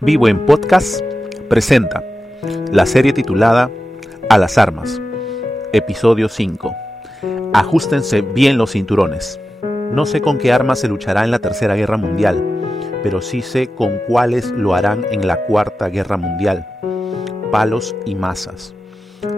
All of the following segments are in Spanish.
Vivo en Podcast presenta la serie titulada A las Armas, episodio 5. Ajustense bien los cinturones. No sé con qué armas se luchará en la Tercera Guerra Mundial, pero sí sé con cuáles lo harán en la Cuarta Guerra Mundial. Palos y masas.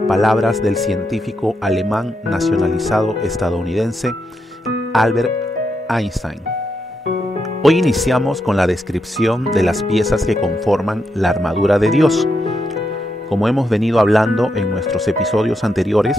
Palabras del científico alemán nacionalizado estadounidense Albert Einstein. Hoy iniciamos con la descripción de las piezas que conforman la armadura de Dios. Como hemos venido hablando en nuestros episodios anteriores,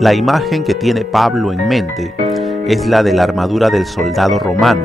la imagen que tiene Pablo en mente es la de la armadura del soldado romano.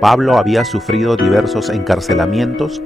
Pablo había sufrido diversos encarcelamientos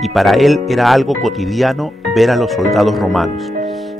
y para él era algo cotidiano ver a los soldados romanos,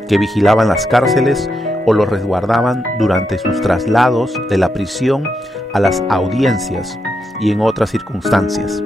que vigilaban las cárceles o los resguardaban durante sus traslados de la prisión a las audiencias y en otras circunstancias.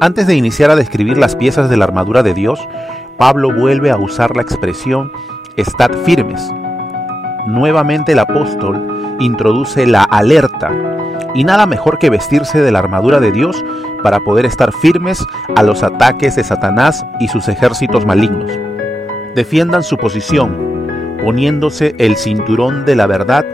Antes de iniciar a describir las piezas de la armadura de Dios, Pablo vuelve a usar la expresión estad firmes. Nuevamente el apóstol introduce la alerta y nada mejor que vestirse de la armadura de Dios para poder estar firmes a los ataques de Satanás y sus ejércitos malignos. Defiendan su posición, poniéndose el cinturón de la verdad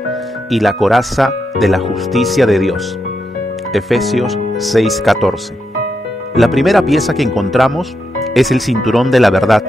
y la coraza de la justicia de Dios. Efesios 6:14. La primera pieza que encontramos es el cinturón de la verdad.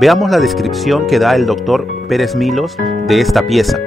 Veamos la descripción que da el doctor Pérez Milos de esta pieza.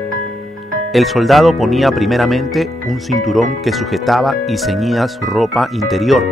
El soldado ponía primeramente un cinturón que sujetaba y ceñía su ropa interior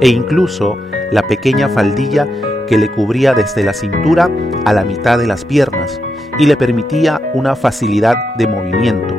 e incluso la pequeña faldilla que le cubría desde la cintura a la mitad de las piernas y le permitía una facilidad de movimiento.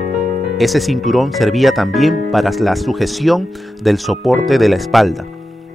Ese cinturón servía también para la sujeción del soporte de la espalda.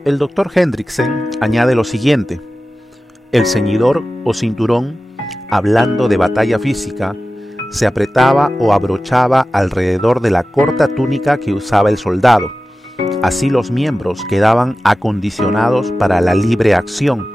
El doctor Hendrickson añade lo siguiente. El ceñidor o cinturón, hablando de batalla física, se apretaba o abrochaba alrededor de la corta túnica que usaba el soldado. Así los miembros quedaban acondicionados para la libre acción.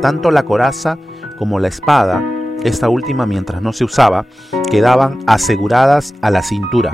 Tanto la coraza como la espada esta última mientras no se usaba, quedaban aseguradas a la cintura.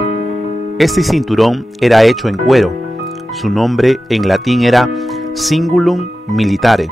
Este cinturón era hecho en cuero. Su nombre en latín era cingulum militare,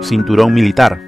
cinturón militar.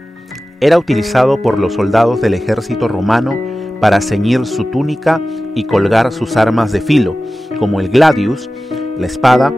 Era utilizado por los soldados del ejército romano para ceñir su túnica y colgar sus armas de filo, como el gladius, la espada,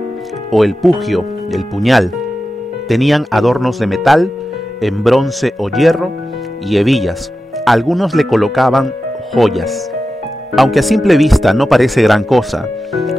o el pugio, el puñal. Tenían adornos de metal, en bronce o hierro, y hebillas. Algunos le colocaban joyas. Aunque a simple vista no parece gran cosa,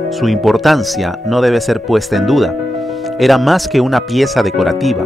su importancia no debe ser puesta en duda. Era más que una pieza decorativa.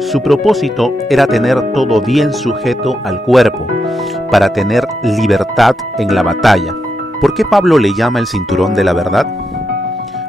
Su propósito era tener todo bien sujeto al cuerpo, para tener libertad en la batalla. ¿Por qué Pablo le llama el cinturón de la verdad?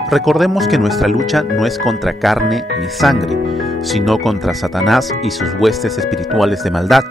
Recordemos que nuestra lucha no es contra carne ni sangre, sino contra Satanás y sus huestes espirituales de maldad.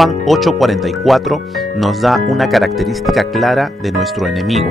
Juan 8:44 nos da una característica clara de nuestro enemigo.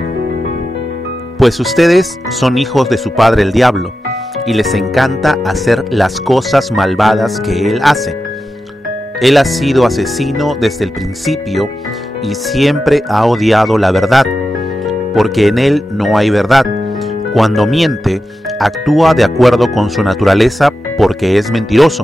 Pues ustedes son hijos de su padre el diablo, y les encanta hacer las cosas malvadas que él hace. Él ha sido asesino desde el principio y siempre ha odiado la verdad, porque en él no hay verdad. Cuando miente, actúa de acuerdo con su naturaleza porque es mentiroso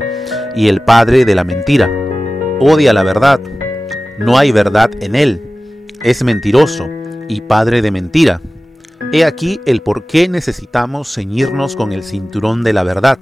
y el padre de la mentira odia la verdad. No hay verdad en él. Es mentiroso y padre de mentira. He aquí el por qué necesitamos ceñirnos con el cinturón de la verdad.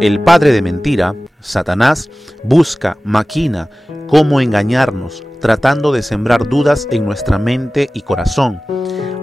El padre de mentira, Satanás, busca, maquina cómo engañarnos, tratando de sembrar dudas en nuestra mente y corazón,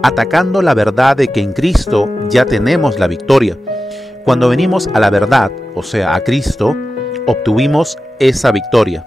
atacando la verdad de que en Cristo ya tenemos la victoria. Cuando venimos a la verdad, o sea, a Cristo, obtuvimos esa victoria.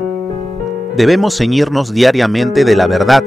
Debemos ceñirnos diariamente de la verdad,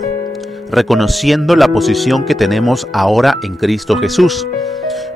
reconociendo la posición que tenemos ahora en Cristo Jesús,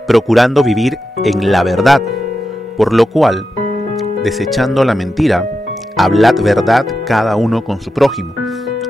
procurando vivir en la verdad, por lo cual, desechando la mentira, hablad verdad cada uno con su prójimo,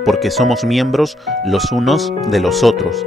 porque somos miembros los unos de los otros.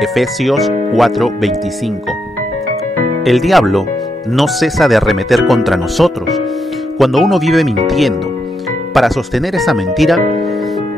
Efesios 4:25 El diablo no cesa de arremeter contra nosotros. Cuando uno vive mintiendo, para sostener esa mentira,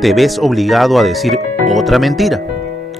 te ves obligado a decir otra mentira.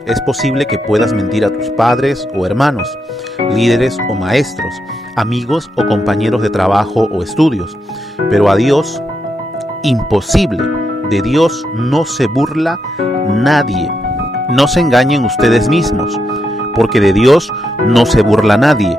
es posible que puedas mentir a tus padres o hermanos, líderes o maestros, amigos o compañeros de trabajo o estudios, pero a Dios, imposible. De Dios no se burla nadie. No se engañen ustedes mismos, porque de Dios no se burla nadie.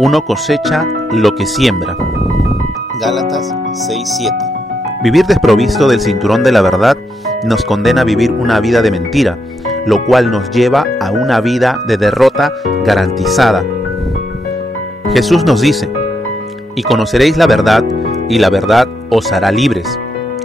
Uno cosecha lo que siembra. Gálatas 6:7 Vivir desprovisto del cinturón de la verdad nos condena a vivir una vida de mentira, lo cual nos lleva a una vida de derrota garantizada. Jesús nos dice, y conoceréis la verdad, y la verdad os hará libres.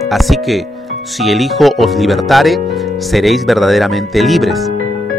Así que, si el Hijo os libertare, seréis verdaderamente libres.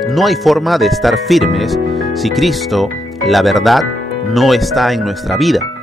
No hay forma de estar firmes si Cristo, la verdad, no está en nuestra vida.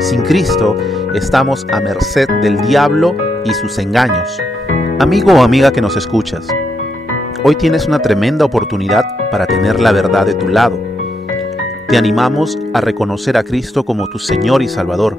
Sin Cristo estamos a merced del diablo y sus engaños. Amigo o amiga que nos escuchas, hoy tienes una tremenda oportunidad para tener la verdad de tu lado. Te animamos a reconocer a Cristo como tu Señor y Salvador,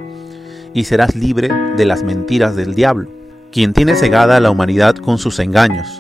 y serás libre de las mentiras del diablo, quien tiene cegada a la humanidad con sus engaños.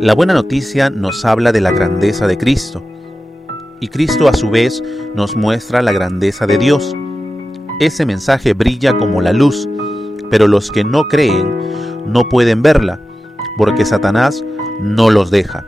La buena noticia nos habla de la grandeza de Cristo, y Cristo a su vez nos muestra la grandeza de Dios. Ese mensaje brilla como la luz, pero los que no creen no pueden verla, porque Satanás no los deja.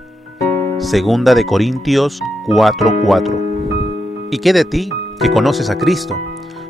Segunda de Corintios 4:4. ¿Y qué de ti que conoces a Cristo,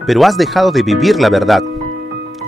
pero has dejado de vivir la verdad?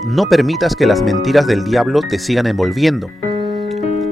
No permitas que las mentiras del diablo te sigan envolviendo.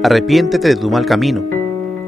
Arrepiéntete de tu mal camino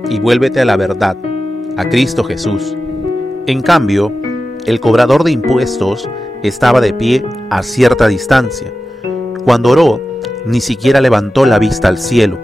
y vuélvete a la verdad, a Cristo Jesús. En cambio, el cobrador de impuestos estaba de pie a cierta distancia. Cuando oró, ni siquiera levantó la vista al cielo,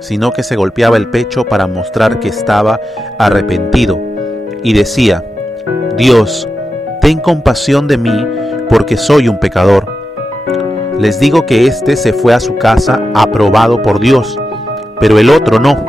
sino que se golpeaba el pecho para mostrar que estaba arrepentido, y decía, Dios, ten compasión de mí, porque soy un pecador. Les digo que éste se fue a su casa aprobado por Dios, pero el otro no.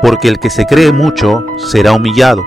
Porque el que se cree mucho será humillado,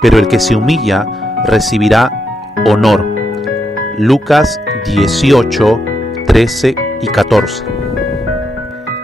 pero el que se humilla recibirá honor. Lucas 18, 13 y 14.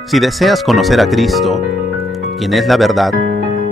Si deseas conocer a Cristo, quien es la verdad,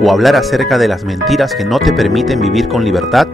o hablar acerca de las mentiras que no te permiten vivir con libertad,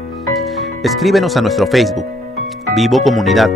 escríbenos a nuestro Facebook, Vivo Comunidad.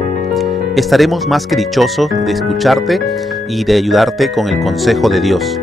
Estaremos más que dichosos de escucharte y de ayudarte con el consejo de Dios.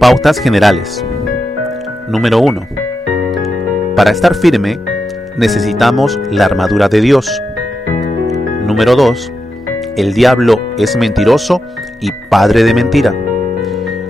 Pautas generales. Número 1. Para estar firme, necesitamos la armadura de Dios. Número 2. El diablo es mentiroso y padre de mentira.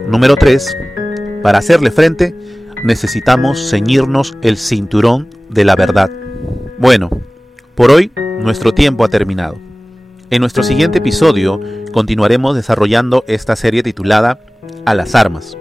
Número 3. Para hacerle frente, necesitamos ceñirnos el cinturón de la verdad. Bueno, por hoy nuestro tiempo ha terminado. En nuestro siguiente episodio continuaremos desarrollando esta serie titulada A las armas.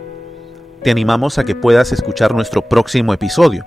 Te animamos a que puedas escuchar nuestro próximo episodio.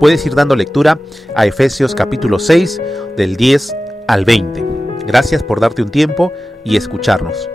Puedes ir dando lectura a Efesios capítulo 6 del 10 al 20. Gracias por darte un tiempo y escucharnos.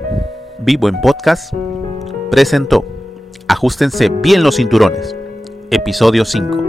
Vivo en Podcast presentó Ajustense bien los cinturones. Episodio 5.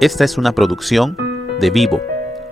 Esta es una producción de Vivo,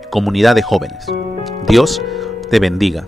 comunidad de jóvenes. Dios te bendiga.